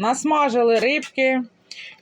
Насмажили рибки.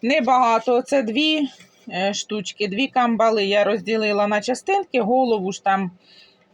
Небагато. Це дві е, штучки, дві камбали. Я розділила на частинки, голову ж там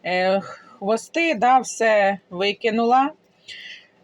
е, хвости, да, все викинула.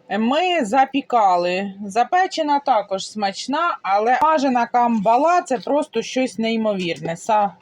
Ми запікали. Запечена також смачна, але смажена камбала це просто щось неймовірне. Са...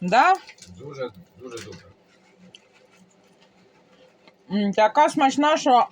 Да? Дуже, дуже добре. Така смачна, що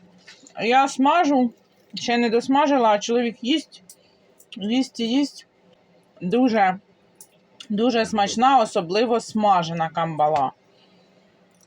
я смажу, ще не досмажила, а чоловік їсть, їсть і їсть. Дуже, дуже смачна, особливо смажена камбала.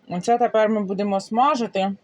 Оце тепер ми будемо смажити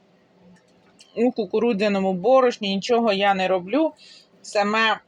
у кукурудзяному борошні. Нічого я не роблю. Саме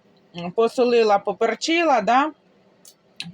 посолила, поперчила, да?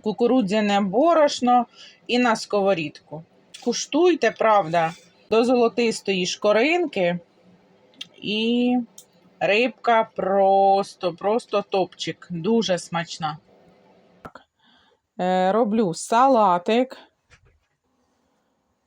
кукурудзяне борошно і на сковорідку. Куштуйте, правда до золотистої шкоринки. І рибка просто, просто топчик. Дуже смачна. Е, роблю салатик.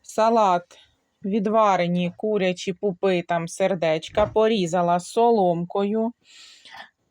Салат відварені курячі пупи, там сердечка, порізала соломкою.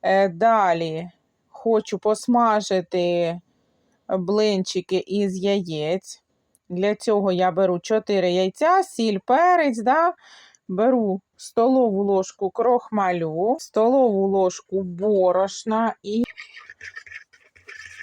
Е, далі хочу посмажити блинчики із яєць. Для цього я беру 4 яйця, сіль, перець, да? Беру столову ложку крохмалю, столову ложку борошна і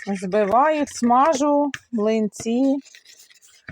збиваю, смажу млинці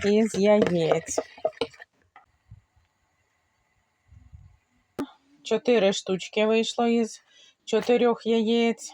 із яєць. 4 штучки вийшло із 4 яєць.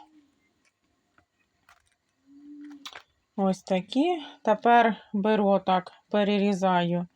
Ось такі. Тепер беру отак, перерізаю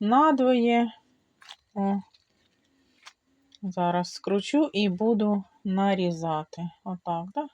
надвоє. О. Зараз скручу і буду нарізати. Отак, так?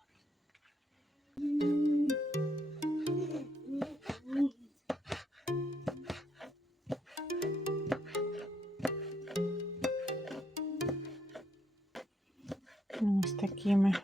Ось такими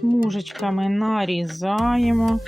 смужечками нарізаємо.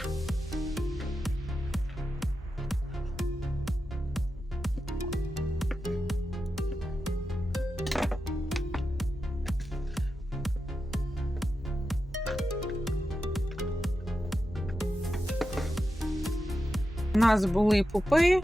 Нас були пупи,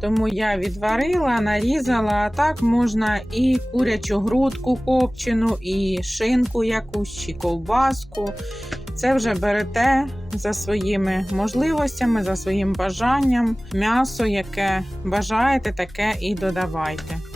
тому я відварила, нарізала, а так можна і курячу грудку копчену, і шинку якусь, чи ковбаску. Це вже берете за своїми можливостями, за своїм бажанням. М'ясо, яке бажаєте, таке і додавайте.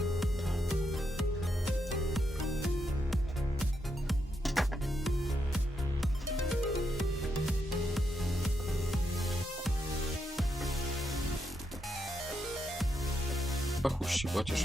Пахущі, бачиш?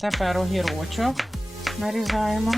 Тепер огірочок нарізаємо.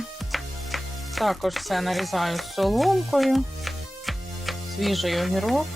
Також все нарізаю з соломкою. Свіжий огірок.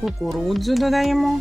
Кукурудзу додаємо.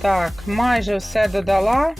Так, майже все додала.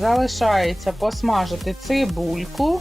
Залишається посмажити цибульку.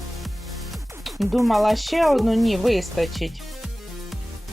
Думала ще одну, ні, вистачить.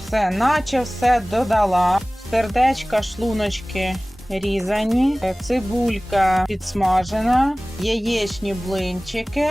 Все, наче все додала. Сердечка, шлуночки різані, цибулька підсмажена, яєчні блинчики,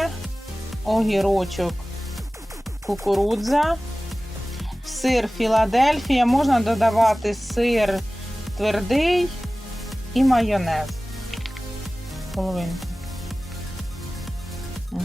огірочок, кукурудза, сир Філадельфія. Можна додавати сир твердий і майонез. Половинку. Угу.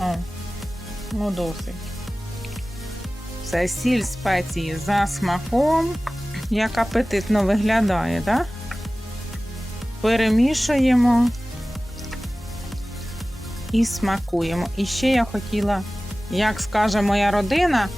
О, ну досить. Все, сіль спеції за смаком. Як апетитно виглядає, так? Перемішуємо і смакуємо. І ще я хотіла, як скаже моя родина,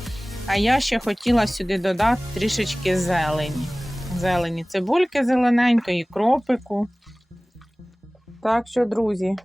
а я ще хотіла сюди додати трішечки зелені зелені цибульки зелененької, кропику. Так що, друзі,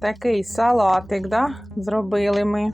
такий салатик, да, зробили ми.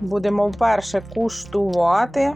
Будемо вперше куштувати.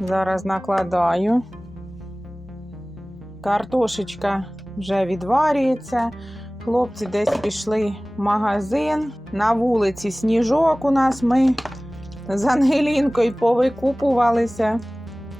Зараз накладаю. Картошечка вже відварюється. Хлопці десь пішли в магазин. На вулиці сніжок у нас ми з Ангелінкою повикупувалися.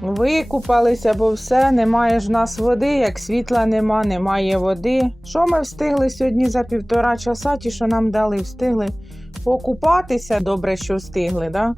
Викупалися, бо все, немає ж в нас води, як світла нема, немає води. Що ми встигли сьогодні за півтора часа, ті, що нам дали, встигли покупатися, добре, що встигли, да?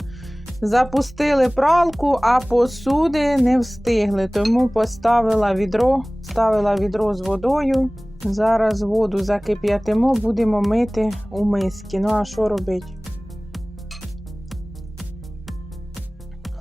Запустили пралку, а посуди не встигли. Тому поставила відро, ставила відро з водою. Зараз воду закип'ятимо, будемо мити у миски. Ну а що робити?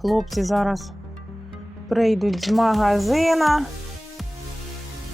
Хлопці зараз прийдуть з магазина.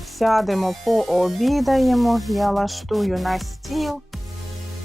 Сядемо, пообідаємо. Я лаштую на стіл.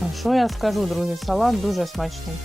А що я скажу, друзі? Салат дуже смачний.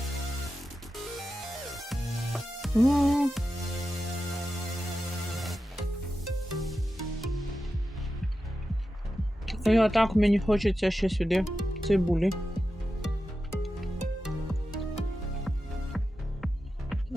М. І отак мені хочеться ще сюди цибулі.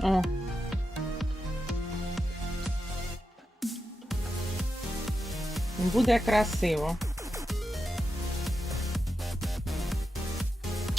О. Буде красиво.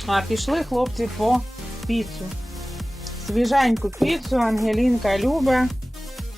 А пішли хлопці по піцу. Свіженьку піцу Ангелінка любить.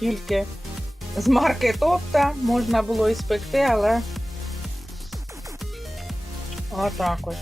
Тільки з марки Топта можна було і спекти, але отак ось.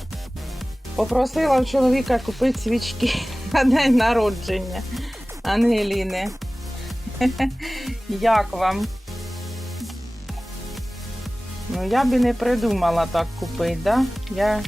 Попросила у чоловіка купити свічки на день народження Ангеліни. Як вам? Ну, я б і не придумала так купити, да? Я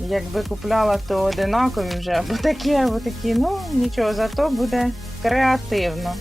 якби купляла, то одинакові вже, або такі, або такі. Ну, нічого, зато буде креативно.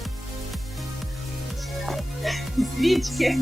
Свічки.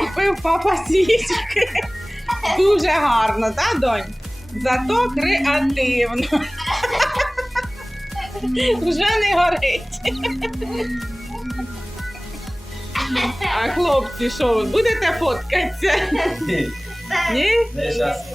Купив папа свічки. Дуже гарно, так, донь? Зато креативно. Вже не горить. А хлопці, що ви будете фоткатися? Ні? Не зараз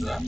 піца.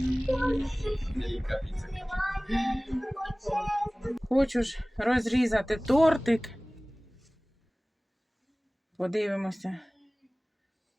Хочу ж розрізати тортик. Подивимося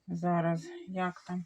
зараз, як там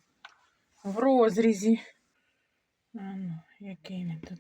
в розрізі. А ну, який він тут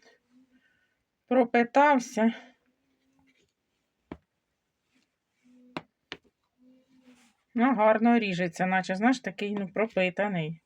пропитався. Ну, гарно ріжеться, наче, знаєш, такий ну, пропитаний.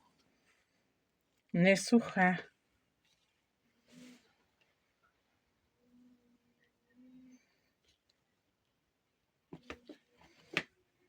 Не сухе.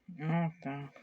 Отак.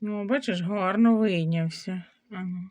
Ну, бачиш, гарно вийнявся. Ану.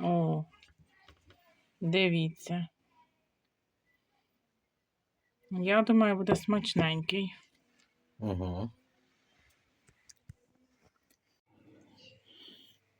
О, дивіться. Я думаю, буде смачненький. Угу.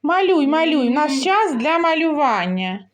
Малюй, малюй, у нас час для малювання.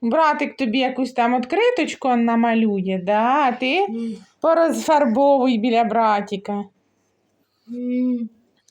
Братик тобі якусь там відкриточку намалює, да? а ти порозфарбовуй біля братика.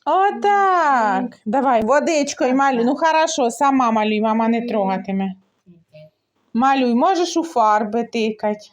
Отак. Давай, водичкою малюй. Ну хорошо, сама малюй, мама не трогатиме. Малюй, можеш у фарби тикать.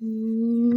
Папа.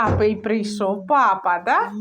Папа прийшов, папа, да?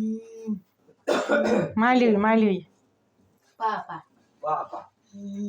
Малюй, малюй. Папа. Папа.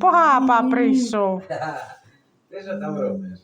Папа прийшов. Ти що там робиш?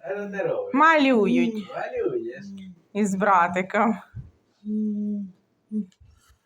А що ти робиш? Малюють Малюєш. із братиком.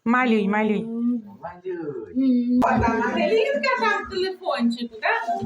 Малюй, малюй. Малюй. Там Ангелінка там в телефончику, так?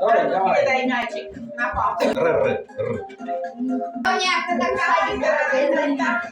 Добре, давай. Дай м'ячик на папу. Р-р-р. Понятно, така Ангелінка.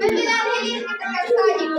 Мені на Ангелінка така садіку.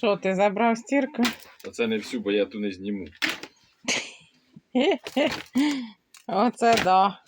Що ти забрав стірку? Оце не всю, бо я ту не зніму. Оце да.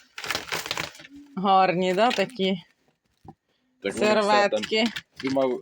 Гарні, да, такі Так серветки. думав,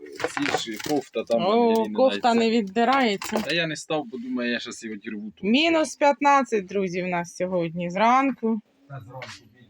ці ж кофта там. О, кофта не віддирається. Та я не став, бо думаю, я щас його дірву тут. Мінус 15, друзі, в нас сьогодні зранку.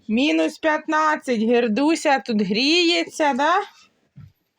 Мінус 15. Гердуся тут гріється, да?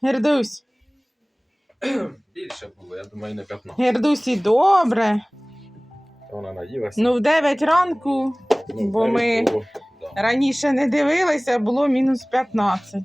Гердусь. Більше було, я думаю, не 15. Гердусі добре. Вона наїлася. Ну, в 9 ранку Ну, бо навіть ми- було, да. раніше не дивилися, було мінус 15.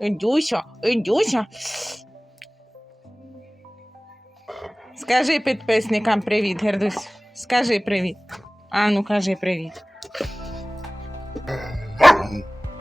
Ідюся, ідюся. Скажи підписникам привіт, Гердусь. Скажи привіт. А ну кажи привіт.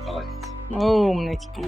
Молодець. Умничка.